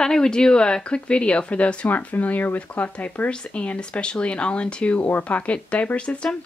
Thought I would do a quick video for those who aren't familiar with cloth diapers and especially an all-in-two or pocket diaper system.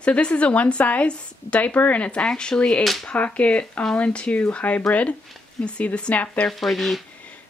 So this is a one size diaper and it's actually a pocket all-in-two hybrid. You'll see the snap there for the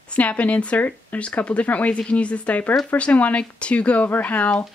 snap and insert. There's a couple different ways you can use this diaper. First I wanted to go over how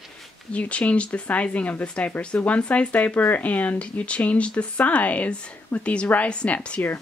you change the sizing of this diaper. So one size diaper and you change the size with these rise snaps here.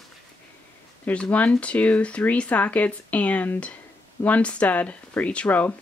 There's one, two, three sockets and one stud for each row.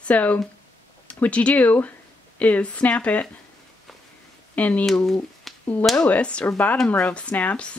So what you do is snap it in the lowest or bottom row of snaps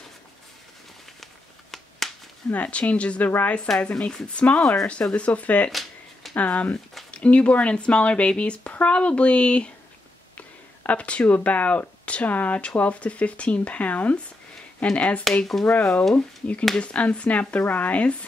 and that changes the rise size. It makes it smaller so this will fit um, newborn and smaller babies probably up to about uh, 12 to 15 pounds and as they grow you can just unsnap the rise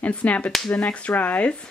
and snap it to the next rise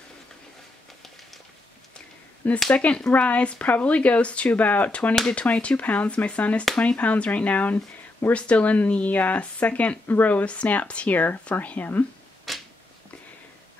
and the second rise probably goes to about 20 to 22 pounds. My son is 20 pounds right now and we're still in the uh, second row of snaps here for him.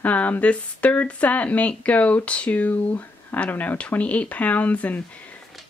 Um, this third set may go to, I don't know, 28 pounds and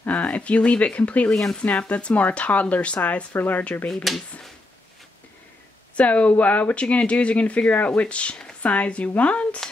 uh, if you leave it completely unsnapped, that's more a toddler size for larger babies. So uh, what you're going to do is you're going to figure out which size you want.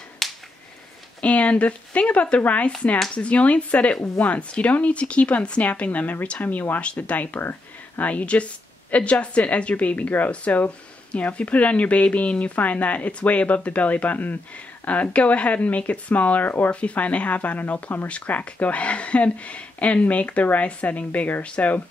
And the thing about the rise snaps is you only set it once. You don't need to keep on snapping them every time you wash the diaper. Uh, you just adjust it as your baby grows. So, you know, if you put it on your baby and you find that it's way above the belly button, uh, go ahead and make it smaller. Or if you find they have, I don't know, plumber's crack, go ahead and make the rise setting bigger. So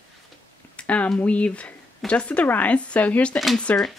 um, we've adjusted the rise. So here's the insert.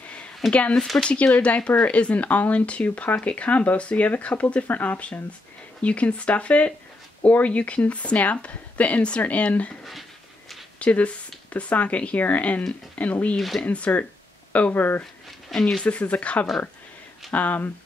Again, this particular diaper is an all-in-two pocket combo, so you have a couple different options. You can stuff it, or you can snap the insert in to this the socket here and, and leave the insert over and use this as a cover. Um,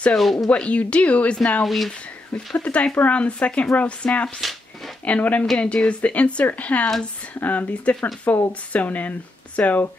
so what you do is now we've we've put the diaper on the second row of snaps and what I'm going to do is the insert has um, these different folds sewn in. So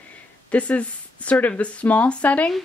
this is sort of the small setting,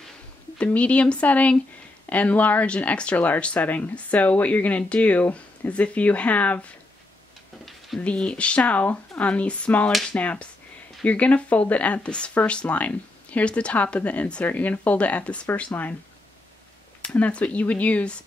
the medium setting, and large and extra large setting. So what you're going to do is if you have the shell on these smaller snaps, you're going to fold it at this first line. Here's the top of the insert. You're going to fold it at this first line. And that's what you would use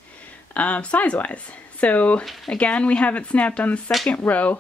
uh, size-wise. So again, we have it snapped on the second row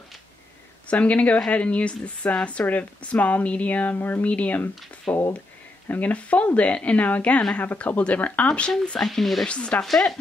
so I'm going to go ahead and use this uh, sort of small, medium, or medium fold. I'm going to fold it, and now again, I have a couple different options. I can either stuff it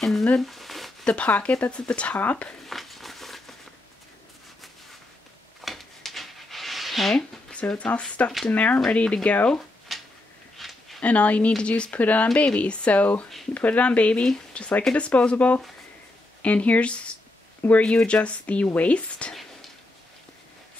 in the, the pocket that's at the top. Okay, so it's all stuffed in there, ready to go. And all you need to do is put it on baby. So you put it on baby, just like a disposable. And here's where you adjust the waist.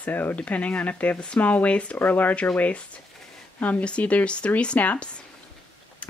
So depending on if they have a small waist or a larger waist, um, you'll see there's three snaps.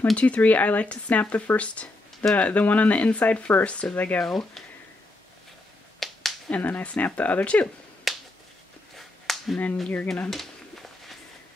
One, two, three. I like to snap the first, the, the one on the inside first as I go. And then I snap the other two. And then you're gonna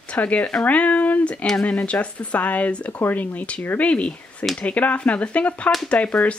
tug it around and then adjust the size accordingly to your baby. So you take it off. Now the thing with pocket diapers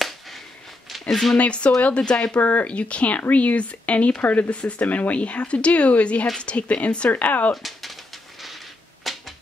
is when they've soiled the diaper, you can't reuse any part of the system. And what you have to do is you have to take the insert out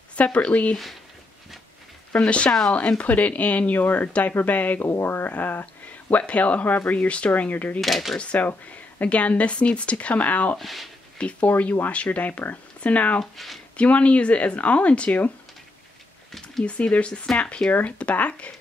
separately from the shell and put it in your diaper bag or uh, wet pail or however you're storing your dirty diapers. So again, this needs to come out before you wash your diaper. So now, if you want to use it as an all-in-two, you see there's a snap here at the back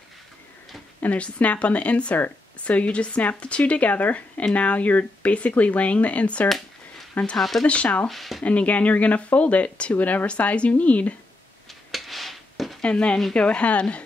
and there's a snap on the insert. So you just snap the two together and now you're basically laying the insert on top of the shell and again you're going to fold it to whatever size you need and then you go ahead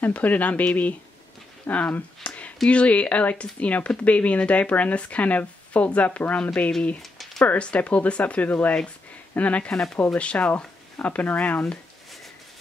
and put it on baby. Um, usually I like to you know put the baby in the diaper and this kind of folds up around the baby first. I pull this up through the legs and then I kind of pull the shell up and around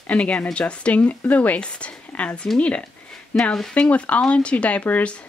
and again adjusting the waist as you need it. Now the thing with all-in-two diapers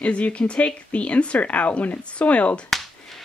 is you can take the insert out when it's soiled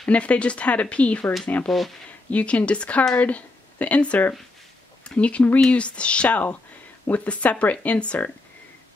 and if they just had a pee for example you can discard the insert And you can reuse the shell with the separate insert.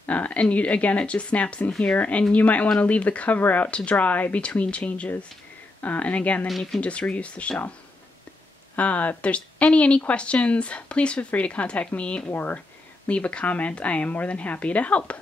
Uh, and you, again, it just snaps in here. And you might want to leave the cover out to dry between changes. Uh, and again, then you can just reuse the shell. Uh, if there's any, any questions, please feel free to contact me or leave a comment. I am more than happy to help.